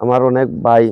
আমার অনেক ভাই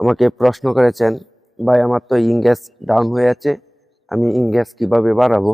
আমাকে প্রশ্ন করেছেন, ভাই, আমার তো ইংগেজ ডাউন হয়ে আছে, আমি ইংগেজ কীভাবে বাড়াবো?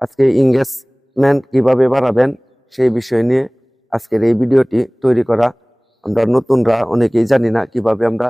আজকে ইংগেজমেন্ট কীভাবে বাড়াবেন? সেই বিষয় নিয়ে আজকের এই ভিডিওটি তৈরি করা। আমরা নতুনরা অনেকেই জানি না কীভাবে আমরা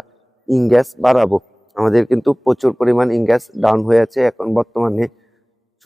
ইংগেজ বাড়াবো। আমাদের কিন্তু প্রচুর পরিমাণ ইংগেজ ডাউন হয়ে আছে এখন বর্তমানে।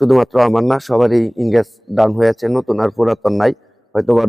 শুধুমাত্র আমার না, সবারই ইংগেজ ডাউন হয়ে আছে, নতুন আর পুরাতন নাই। হয়তো বা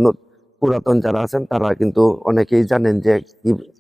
পুরাতন যারা আছেন, তারা কিন্তু অনেকেই জানেন যে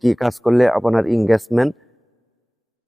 কি- কাজ করলে আপনার ইনভেস্টমেন্ট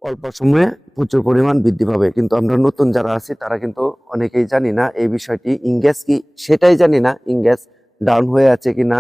অল্প সময়ে প্রচুর পরিমাণ বৃদ্ধি পাবে। কিন্তু আমরা নতুন যারা আছি, তারা কিন্তু অনেকেই জানি না এই বিষয়টি ইংগেজ কি, সেটাই জানি না ইংগেজ ডাউন হয়ে আছে কিনা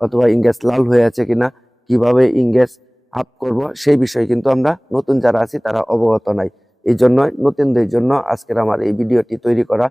অথবা ইংগেজ লাল হয়ে আছে কিনা, কীভাবে ইংগেজ আপ করব, সেই বিষয়ে কিন্তু আমরা নতুন যারা আছি, তারা অবগত নাই। এই জন্য নতুনদের জন্য আজকের আমার এই ভিডিওটি তৈরি করা।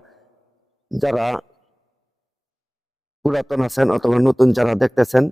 যারা পুরাতন আছেন অথবা নতুন যারা দেখতেছেন,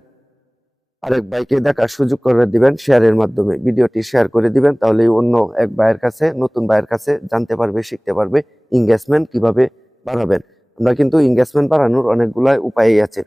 আরেক ভাইকে দেখার সুযোগ করে দিবেন, শেয়ারের মাধ্যমে। ভিডিওটি শেয়ার করে দিবেন তাহলে অন্য এক ভাইয়ের কাছে, নতুন ভাইয়ের কাছে জানতে পারবে, শিখতে পারবে ইনভেস্টমেন্ট কীভাবে বাড়াবেন। আমরা কিন্তু ইনভেস্টমেন্ট বাড়ানোর অনেকগুলো উপায় আছে।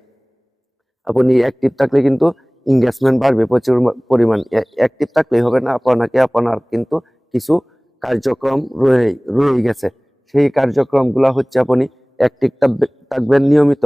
আপনি অ্যাক্টিভ থাকলে কিন্তু ইনভেস্টমেন্ট বাড়বে প্রচুর পরিমাণ। অ্যাক্টিভ থাকলেই হবে না, আপনাকে আপনার কিন্তু কিছু কার্যক্রম রয়ে রয়ে গেছে। সেই কার্যক্রমগুলো হচ্ছে আপনি অ্যাক্টিভ থাকবেন নিয়মিত।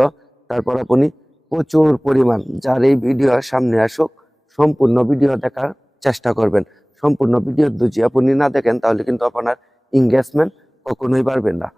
তারপর আপনি প্রচুর পরিমাণ যার এই ভিডিও সামনে আসুক, সম্পূর্ণ ভিডিও দেখার চেষ্টা করবেন। সম্পূর্ণ ভিডিও যদি আপনি না দেখেন, তাহলে কিন্তু আপনার ইনভেস্টমেন্ট কখনোই পারবেন না।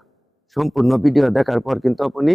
সম্পূর্ণ ভিডিও দেখার পর কিন্তু আপনি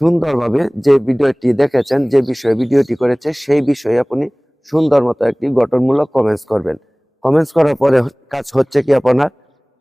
সুন্দরভাবে যে ভিডিওটি দেখেছেন, যে বিষয়ে ভিডিওটি করেছে, সেই বিষয়ে আপনি সুন্দর মতো একটি গঠনমূলক কমেন্টস করবেন। কমেন্টস করার পরে কাজ হচ্ছে কি আপনার,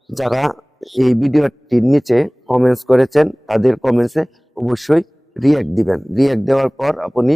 যারা এই ভিডিওটির নিচে কমেন্টস করেছেন, তাদের কমেন্টসে অবশ্যই রিয়াক্ট দিবেন। রিয়াক্ট দেওয়ার পর আপনি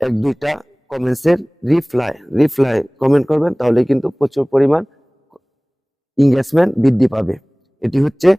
এক, দুইটা কমেন্টসের রিপ্লাই রিপ্লাই কমেন্ট করবেন, তাহলে কিন্তু প্রচুর পরিমাণ ইংগেজমেন্ট বৃদ্ধি পাবে। এটি হচ্ছে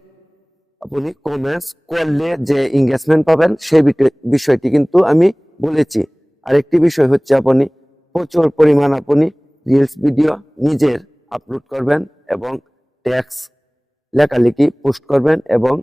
আপনি কমেন্টস করলে যে ইংগেজমেন্ট পাবেন, সেই বিষয়টি কিন্তু আমি বলেছি। আরেকটি বিষয় হচ্ছে আপনি প্রচুর পরিমাণ আপনি রিলস ভিডিও নিজের আপলোড করবেন এবং ট্যাক্স লেখালেখি পোস্ট করবেন এবং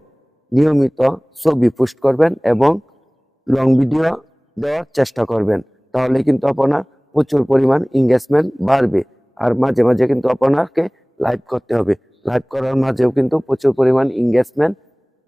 নিয়মিত ছবি পোস্ট করবেন এবং লং ভিডিও দেওয়ার চেষ্টা করবেন। তাহলে কিন্তু আপনার প্রচুর পরিমাণ এঙ্গেজমেন্ট বাড়বে। আর মাঝে মাঝে কিন্তু আপনাকে লাইভ করতে হবে। লাইভ করার মাঝেও কিন্তু প্রচুর পরিমাণ এঙ্গেজমেন্ট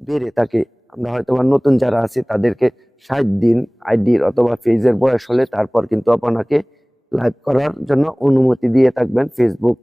বেড়ে থাকে। আমরা হয়তো বা নতুন যারা আছি, তাদেরকে ষাট দিন আইডির অথবা পেজের বয়স হলে তারপর কিন্তু আপনাকে লাইভ করার জন্য অনুমতি দিয়ে থাকবেন ফেসবুক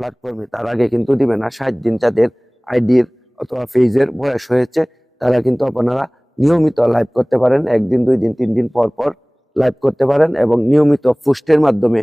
প্ল্যাটফর্মে তার আগে কিন্তু দিবে না। ষাট দিন যাদের আইডির অথবা পেজের বয়স হয়েছে, তারা কিন্তু আপনারা নিয়মিত লাইভ করতে পারেন, একদিন, দুই দিন, তিন দিন পর পর লাইভ করতে পারেন এবং নিয়মিত পোস্টের মাধ্যমে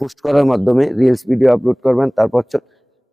পোস্ট করার মাধ্যমে রিলস ভিডিও আপলোড করবেন, তারপর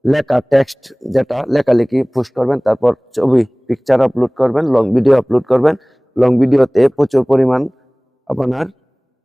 লেখা টেক্সট যেটা লেখালেখি পোস্ট করবেন, তারপর ছবি পিকচার আপলোড করবেন লং ভিডিও আপলোড করবেন। লং ভিডিওতে প্রচুর পরিমাণ আপনার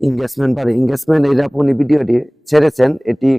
ইনভেস্টমেন্ট বাড়ে। ইনভেস্টমেন্ট এই আপনি ভিডিওটি ছেড়েছেন, এটি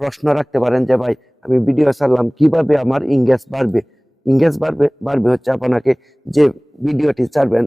প্রশ্ন রাখতে পারেন যে, ভাই, আমি ভিডিও ছাড়লাম, কীভাবে আমার ইংগেজ বাড়বে? ইংগেজ বাড়বে বাড়বে হচ্ছে আপনাকে যে ভিডিওটি ছাড়বেন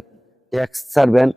ট্যাক্স ছাড়বেন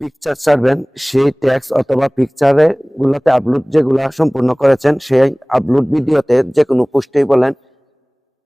পিকচার ছাড়বেন, সেই ট্যাক্স অথবা পিকচারে গুলোতে আপলোড যেগুলা সম্পূর্ণ করেছেন, সেই আপলোড ভিডিওতে যে কোনো পোস্টেই বলেন,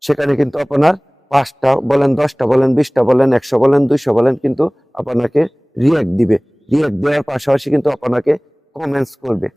সেখানে কিন্তু আপনার পাঁচটা বলেন, দশটা বলেন, বিশটা বলেন, একশো বলেন, দুইশো বলেন কিন্তু আপনাকে রিয়াক্ট দিবে। রিয়াক্ট দেওয়ার পাশাপাশি কিন্তু আপনাকে কমেন্টস করবে।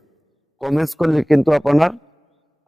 কমেন্টস করলে কিন্তু আপনার,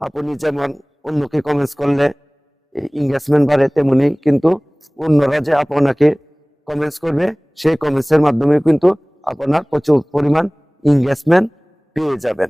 আপনি যেমন অন্যকে কমেন্টস করলে ইংগেজমেন্ট বাড়ে তেমনি কিন্তু অন্যরা যে আপনাকে কমেন্টস করবে, সেই কমেন্টসের মাধ্যমে কিন্তু আপনার প্রচুর পরিমাণ ইংগেজমেন্ট পেয়ে যাবেন।